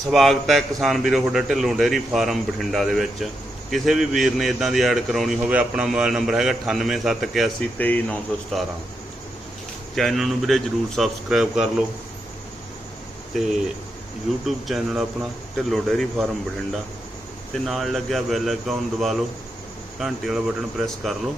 ਸਵਾਗਤ ਹੈ ਕਿਸਾਨ ਵੀਰੋ, ਤੁਹਾਡਾ ਢਿੱਲੋਂ ਡੇਅਰੀ ਫਾਰਮ ਬਠਿੰਡਾ ਦੇ ਵਿੱਚ। ਕਿਸੇ ਵੀ ਵੀਰ ਨੇ ਇਦਾਂ ਦੀ ਐਡ ਕਰਾਉਣੀ ਹੋਵੇ, ਆਪਣਾ ਮੋਬਾਈਲ ਨੰਬਰ ਹੈਗਾ 9871823917 ਚੈਨਲ ਨੂੰ ਵੀਰੇ ਜਰੂਰ ਸਬਸਕ੍ਰਾਈਬ ਕਰ ਲਓ ਤੇ YouTube ਚੈਨਲ ਆਪਣਾ ਢਿੱਲੋਂ ਡੇਅਰੀ ਫਾਰਮ ਬਠਿੰਡਾ ਤੇ ਨਾਲ ਲੱਗਿਆ ਬੈਲ ਆਈਕਨ ਦਬਾ ਲਓ, ਘੰਟੀ ਵਾਲਾ ਬਟਨ ਪ੍ਰੈਸ ਕਰ ਲਓ,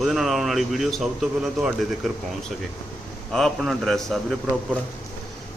ਉਹਦੇ ਨਾਲ ਆਉਣ ਵਾਲੀ ਵੀਡੀਓ ਸਭ ਤੋਂ ਪਹਿਲਾਂ ਤੁਹਾਡੇ ਤੱਕ ਪਹੁੰਚ ਸਕੇ। ਆ ਆਪਣਾ ਐਡਰੈਸ ਆ ਵੀਰੇ ਪ੍ਰੋਪਰ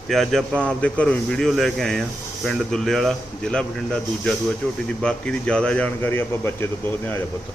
ਤੇ ਅੱਜ ਆਪਾਂ ਆਪਦੇ ਘਰੋਂ ਹੀ ਵੀਡੀਓ ਲੈ ਕੇ ਆਏ ਆ ਪਿੰਡ ਦੁੱਲੇ ਵਾਲਾ ਜ਼ਿਲ੍ਹਾ ਬਠਿੰਡਾ ਦੂਜਾ ਸੂਆ ਝੋਟੀ ਦੀ ਬਾਕੀ ਦੀ ਜ਼ਿਆਦਾ ਜਾਣਕਾਰੀ ਆਪਾਂ ਬੱਚੇ ਤੋਂ ਪੁੱਛਦੇ ਹਾਂ ਆ ਜਾ ਪੁੱਤ।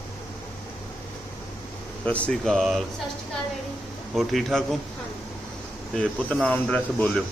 ਸਤਿ ਸ੍ਰੀ ਅਕਾਲ। ਸਤਿ ਸ਼੍ਰੀ ਅਕਾਲ ਡੈਡੀ। ਹੋ ਠੀਕ ਠਾਕ ਹੋ? ਹਾਂਜੀ। ਤੇ ਪੁੱਤ ਨਾਮ ਐਡਰੈਸ ਬੋਲਿਓ।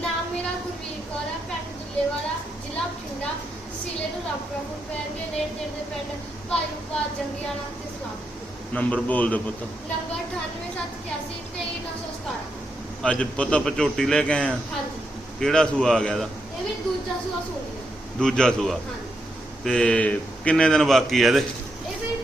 ਨਾਮ ਮੇਰਾ ਗੁਰਵੀਰ ਕੌਰ ਹੈ ਪਿੰਡ ਦੁੱਲੇਵਾਲਾ ਜ਼ਿਲ੍ਹਾ ਬਠਿੰਡਾ ਸੀਲੇ ਨੂੰ ਰਾਮਪੁਰ ਪੈਣਗੇ ਨੇੜੇ ਦੇ ਪਿੰਡ ਭਾਈਪਾ ਜੰਗੀਆਣਾ ਤੇ ਸਲਾਮ ਨੰਬਰ ਬੋਲ ਦਿਓ ਪੁੱਤ। ਨੰਬਰ 9878233917 ਅੱਜ ਪੁੱਤ ਆਪਾਂ ਝੋਟੀ ਲੈ ਕੇ ਆਏ ਆ ਹਾਂਜੀ। ਕਿਹੜਾ ਸੂਆ ਆ ਗਿਆ ਇਹਦਾ? ਇਹ ਵੀ ਦੂਜਾ ਸੂਆ ਸੋਣੀ ਹੈ ਦੂਜਾ ਸੂਆ। ਹਾਂਜੀ ਤੇ ਕਿੰਨੇ ਦਿਨ ਬਾਕੀ ਆ ਇਹਦੇ? ਇਹ ਵੀ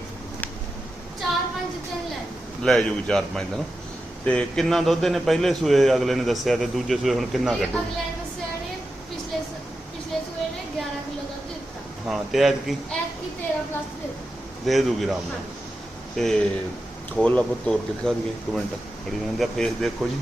ਚਾਰ ਪੰਜ ਦਿਨ ਲੈ। ਲੈ ਜੂਗੀ 4-5 ਦਿਨ। ਤੇ ਕਿੰਨਾ ਦੁੱਧ ਇਹਨੇ ਪਹਿਲੇ ਸੂਏ ਅਗਲੇ ਨੇ ਦੱਸਿਆ ਤੇ ਦੂਜੇ ਸੂਏ ਹੁਣ ਕਿੰਨਾ ਕੱਢੂ? ਅਗਲੇ ਨੇ ਦੱਸਿਆ ਨੇ ਪਿਛਲੇ ਸ- ਪਿਛਲੇ ਸੂਏ ਨੇ 11 ਕਿਲੋ ਦੁੱਧ ਦਿੱਤਾ। ਹਾਂ ਤੇ ਐਤਕੀ? ਐਤਕੀ 13 ਪਲੱਸ ਦੇ ਦਿੱਤਾ। ਦੇ ਦੂਗੀ ਰਾਮ ਨਾਲ। ਤੇ ਖੋਲ ਲਾ ਪੁੱਤ ਤੋੜ ਕੇ ਦਿਖਾ ਦਈਏ ਇੱਕ ਮਿੰਟ। ਬੜੀ ਮੰਦਾ ਫੇਸ ਦੇਖੋ ਜੀ।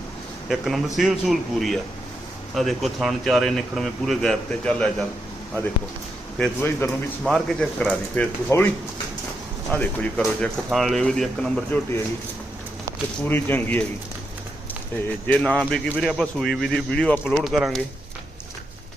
ਇੱਕ ਨੰਬਰ ਸੀਲ ਸੂਲ ਪੂਰੀ ਆ। ਆ ਦੇਖੋ, ਥਣ ਚਾਰੇ ਨਿਕੜਵੇਂ ਪੂਰੇ ਗੈਪ ਤੇ ਚੱਲ ਆ ਚੱਲ। ਆ ਦੇਖੋ ਫਿਰ ਤੂੰ ਇਧਰ ਨੂੰ ਵੀ ਸਮਾਰ ਕੇ ਚੈੱਕ ਕਰਾ ਦੀ। ਤੂੰ ਹੌਲੀ। ਆ ਦੇਖੋ ਜੀ, ਕਰੋ ਚੈੱਕ ਥਣ ਲੈਵੇ ਦੀ ਇੱਕ ਨੰਬਰ ਝੋਟੀ ਹੈਗੀ ਤੇ ਪੂਰੀ ਚੰਗੀ ਹੈਗੀ। ਤੇ ਜੇ ਨਾ ਵੀ ਕੀ ਵੀਰੇ, ਆਪਾਂ ਸੂਈ ਵੀ ਦੀ ਵੀਡੀਓ ਅਪਲੋਡ ਕਰਾਂਗੇ।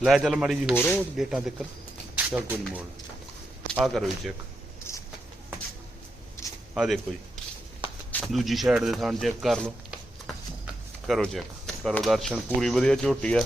ਲੈ ਚੱਲ ਮਾੜੀ ਜੀ ਹੋਰ ਗੇਟਾਂ ਤੱਕ। ਚੱਲ ਕੋਈ ਨੀ ਮੋੜ ਆ ਕਰੋ ਜੀ ਚੈੱਕ ਆ ਦੇਖੋ ਜੀ। ਦੂਜੀ ਸਾਈਡ ਦੇ ਥਾਂ ਚੈੱਕ ਕਰ ਲਓ। ਕਰੋ ਚੈੱਕ ਕਰੋ ਦਰਸ਼ਨ, ਪੂਰੀ ਵਧੀਆ ਝੋਟੀ ਆ।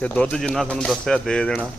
ਤੇ ਦੁੱਧ ਜਿੰਨਾ ਤੁਹਾਨੂੰ ਦੱਸਿਆ ਦੇ ਦੇਣਾ।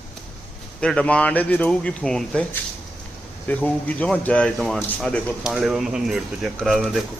ਤੇ ਡਿਮਾਂਡ ਇਹਦੀ ਰਹੂਗੀ ਫੋਨ ਤੇ। ਤੇ ਹੋਊਗੀ ਜਮਾ ਜਾਇਜ਼ ਡਿਮਾਂਡ ਆ ਦੇਖੋ, ਥਾਂ ਲੈਵੇ ਮੈਂ ਤੁਹਾਨੂੰ ਨੇੜ ਤੋਂ ਚੈੱਕ ਕਰਾ ਦਿੰਦਾ, ਦੇਖੋ।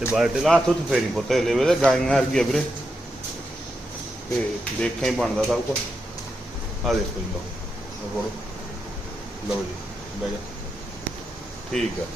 ਤੇ ਬਾਲਟੇ ਲਾ ਹੱਥੋਂ ਤੇ ਫੇਰੀ ਪੁੱਤੇ ਲੈਵੇ ਤੇ ਗਾਈਆਂ ਵਰਗੀ ਵੀਰੇ। ਤੇ ਦੇਖਿਆ ਹੀ ਬਣਦਾ ਸਭ ਕੁਝ ਆ ਦੇਖੋ ਜੀ, ਲਓ। ਲਓ ਲਓ ਜੀ, ਬਹਿ ਜਾ। ਠੀਕ ਆ।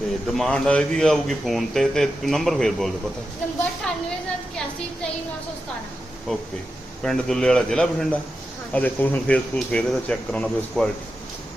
ਤੇ ਡਿਮਾਂਡ ਇਹਦੀ ਆਊਗੀ ਫੋਨ ਤੇ ਤੇ ਨੰਬਰ ਫੇਰ ਬੋਲ ਦਿਓ ਪਤਾ। ਨੰਬਰ 9878233917 ਓਕੇ ਪਿੰਡ ਦੁੱਲੇ ਵਾਲਾ ਜ਼ਿਲ੍ਹਾ ਬਠਿੰਡਾ? ਆ ਦੇਖੋ ਹੁਣ ਫੇਸਬੁੱਕ ਫੇਰ ਇਹਦਾ ਚੈੱਕ ਕਰਾਉਣਾ ਫੇਸ ਕੁਆਲਿਟੀ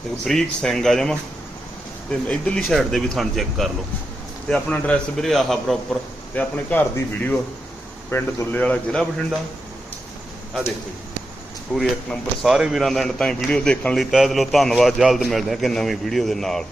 ਦੇਖੋ ਬਰੀਕ ਸਿੰਘ ਆ ਜਮਾ। ਤੇ ਇਧਰਲੀ ਸਾਈਡ ਦੇ ਵੀ ਥਣ ਚੈੱਕ ਕਰ ਲਓ। ਤੇ ਆਪਣਾ ਐਡਰੈਸ ਵੀਰੇ ਆਹ ਪ੍ਰੋਪਰ ਤੇ ਆਪਣੇ ਘਰ ਦੀ ਵੀਡੀਓ ਪਿੰਡ ਦੁੱਲੇ ਵਾਲਾ ਜ਼ਿਲ੍ਹਾ ਬਠਿੰਡਾ। ਆ ਦੇਖੋ ਜੀ। ਪੂਰੀ ਇੱਕ ਨੰਬਰ ਸਾਰੇ ਵੀਰਾਂ ਦਾ ਐਂਡ ਤਾਈਂ ਵੀਡੀਓ ਦੇਖਣ ਲਈ ਤਹਿ ਦਿਲੋਂ ਧੰਨਵਾਦ। ਜਲਦ ਮਿਲਦੇ ਹਾਂ ਕਿ ਨਵੀਂ ਵੀਡੀਓ ਦੇ ਨਾਲ।